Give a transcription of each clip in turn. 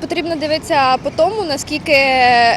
Потрібно дивитися по тому, наскільки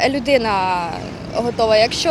людина готова. Якщо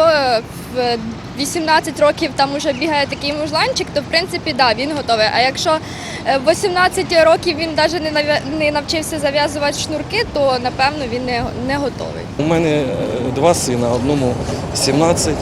в 18 років там уже бігає такий мужланчик, то в принципі да, він готовий. А якщо е, в 18 років він навіть не навчився зав'язувати шнурки, то напевно він не, не готовий. У мене е, два сина, одному 17,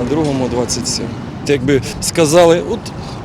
а другому 27. Якби сказали, от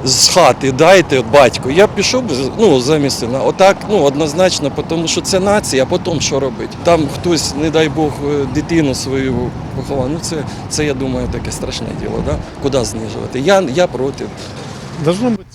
з хати дайте от батько. Я пішов би, ну, замість сина. Отак, ну, однозначно, тому що це нація, а потім що робити? Там хтось, не дай Бог, е, дитину свою поховав. Ну це, це я думаю, таке страшне діло. Да? Куди знижувати? Я, я проти.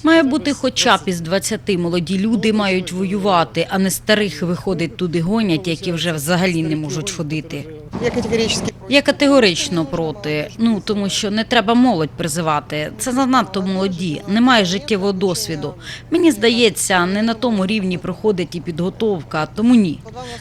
Має бути хоча б із 20 молоді люди мають воювати, а не старих виходить туди гонять, які вже взагалі не можуть ходити. Я категорически Я категорично проти. Ну тому що не треба молодь призивати. Це занадто молоді, немає життєвого досвіду. Мені здається, не на тому рівні проходить і підготовка, тому ні.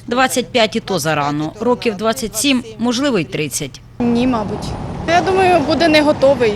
25 і то зарано, років 27, можливо, й 30. Ні, мабуть. Я думаю, буде не готовий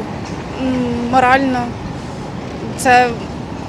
морально. Це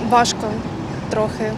важко трохи.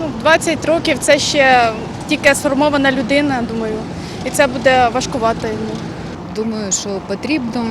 Ну, 20 років це ще тільки сформована людина, думаю. І це буде важкувато йому. Думаю, що потрібно,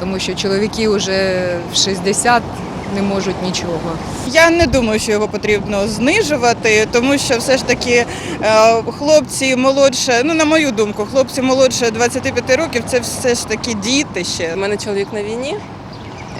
тому що чоловіки вже в 60 не можуть нічого. я не думаю, що його потрібно знижувати, тому що все ж таки е, хлопці молодше, ну на мою думку, хлопці молодше 25 років це все ж таки діти ще. У мене чоловік на війні.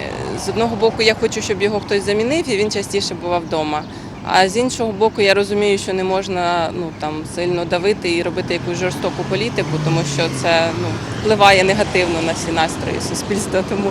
Е, З одного боку, я хочу, щоб його хтось замінив, і він частіше бував вдома. А з іншого боку, я розумію, що не можна ну там сильно давити і робити якусь жорстоку політику, тому що це ну впливає негативно на всі настрої суспільства. Тому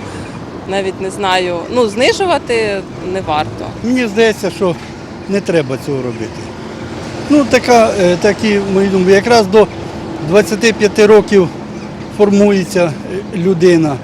навіть не знаю. Ну знижувати не варто. мені здається, що не треба цього робити. Ну, така, е, такі мої думки. Якраз до 25 років формується е, людина.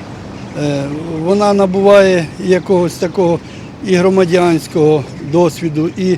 Е, Вона набуває якогось такого і громадянського досвіду, і е,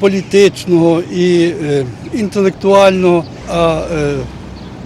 політичного, і е, інтелектуального. А е,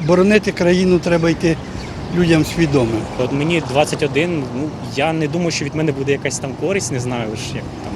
боронити країну треба йти людям свідомим. От мені 21, ну я не думаю, що від мене буде якась там користь, не знаю ж як там.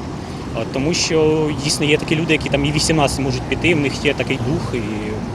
Тому що дійсно є такі люди, які там і 18 можуть піти, в них є такий дух і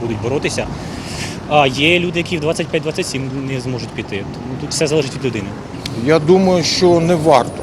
будуть боротися. А є люди, які в 25-27 не зможуть піти. Тому тут все залежить від людини. Я думаю, що не варто.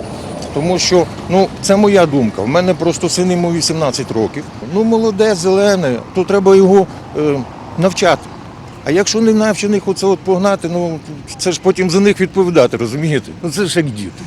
Тому що ну, це моя думка. В мене просто син йому 18 років. Ну, молоде, зелене, то треба його е, навчати. А якщо не навчених оце от погнати, ну це ж потім за них відповідати, розумієте? Ну це ж як діти.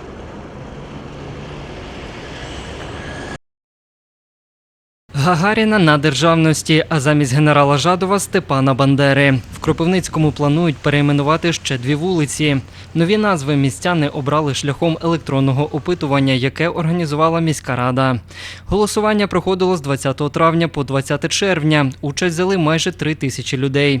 Гагаріна на державності, а замість генерала Жадова Степана Бандери. В Кропивницькому планують перейменувати ще дві вулиці. Нові назви містяни обрали шляхом електронного опитування, яке організувала міська рада. Голосування проходило з 20 травня по 20 червня. Участь взяли майже 3 тисячі людей.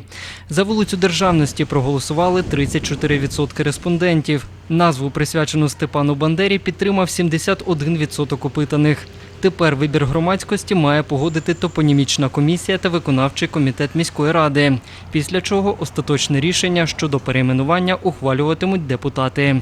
За вулицю державності проголосували 34% респондентів. Назву, присвячену Степану Бандері, підтримав 71% опитаних. Тепер вибір громадськості має погодити топонімічна комісія та виконавчий комітет міської ради. Після чого остаточне рішення щодо перейменування ухвалюватимуть депутати.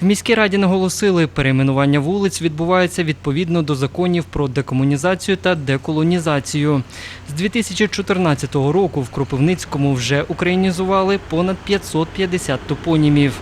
В міській раді наголосили, перейменування вулиць відбувається відповідно до законів про декомунізацію та деколонізацію. З 2014 року в Кропивницькому вже українізували понад 550 топонімів.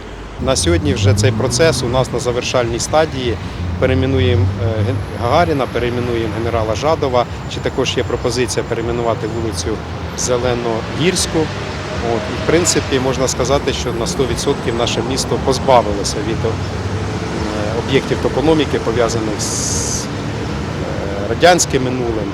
На сьогодні вже цей процес у нас на завершальній стадії. Перейменуємо е, Гагаріна, перейменуємо генерала Жадова. Чи також є пропозиція перейменувати вулицю Зеленогірську. От, і в принципі можна сказати, що на 100% наше місто позбавилося від е, об'єктів топономіки, пов'язаних з е, радянським минулим.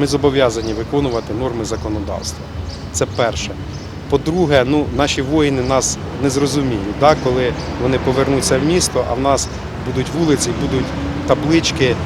Ми зобов'язані виконувати норми законодавства. Це перше. По-друге, ну, наші воїни нас не зрозуміють, да, коли вони повернуться в місто, а в нас будуть вулиці, будуть таблички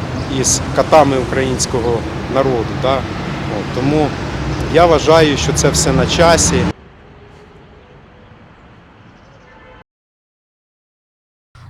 із катами українського народу. Да. Тому я вважаю, що це все на часі.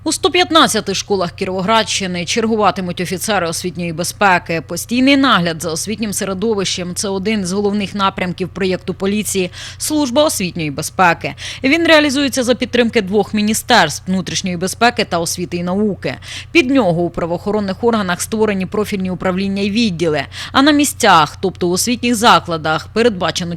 У 115 школах Кіровоградщини чергуватимуть офіцери освітньої безпеки. Постійний нагляд за освітнім середовищем це один з головних напрямків проєкту поліції Служба освітньої безпеки. Він реалізується за підтримки двох міністерств внутрішньої безпеки та освіти і науки. Під нього у правоохоронних органах створені профільні управління і відділи. А на місцях, тобто у освітніх закладах, передбачено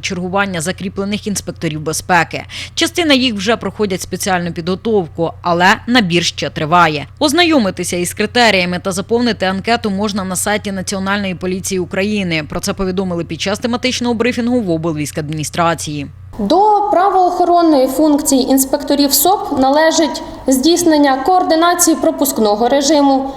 чергування закріплених інспекторів безпеки. Частина їх вже проходять спеціальну підготовку, але набір ще триває. Ознайомитися із критеріями та заповнити анкету можна на сайті Національної поліції України. Про це повідомили під час тематичного брифінгу в облвійськадміністрації. До правоохоронної функції інспекторів СОП належить здійснення координації пропускного режиму,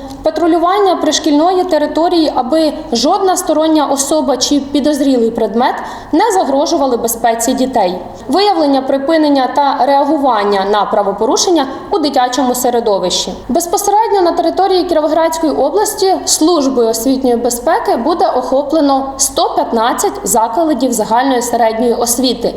патрулювання пришкільної території, аби жодна стороння особа чи підозрілий предмет не загрожували безпеці дітей, виявлення припинення та реагування на правопорушення у дитячому середовищі. Безпосередньо на території Кіровоградської області службою освітньої безпеки буде охоплено 115 закладів загальної середньої освіти.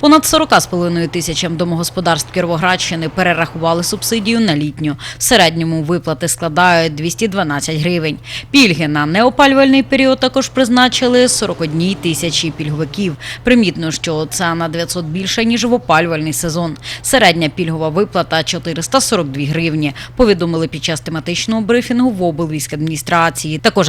Понад 40,5 тисячам домогосподарств Кіровоградщини перерахували субсидію на літню. В середньому виплати складають 212 гривень. Пільги на неопалювальний період також призначили 41 тисячі пільговиків. Примітно, що це на 900 більше, ніж в опалювальний сезон. Середня пільгова виплата 442 гривні. Повідомили під час тематичного брифінгу в облвійськадміністрації. Також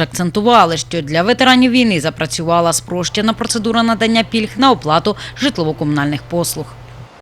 акцентували, що для ветеранів війни запрацювала спрощена процедура надання пільг на оплату житлово-комунальних послуг.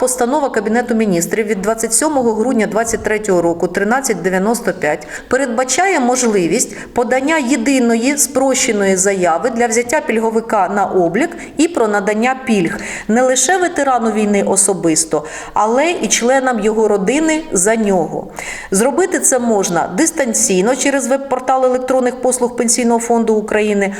Постанова Кабінету міністрів від 27 грудня 2023 року 1395 передбачає можливість подання єдиної спрощеної заяви для взяття пільговика на облік і про надання пільг не лише ветерану війни особисто, але і членам його родини за нього. Зробити це можна дистанційно через веб-портал електронних послуг Пенсійного фонду України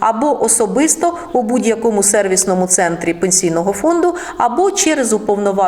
або особисто у будь-якому сервісному центрі пенсійного фонду, або через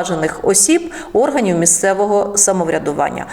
уповноважених осіб органів місцевого самоврядування.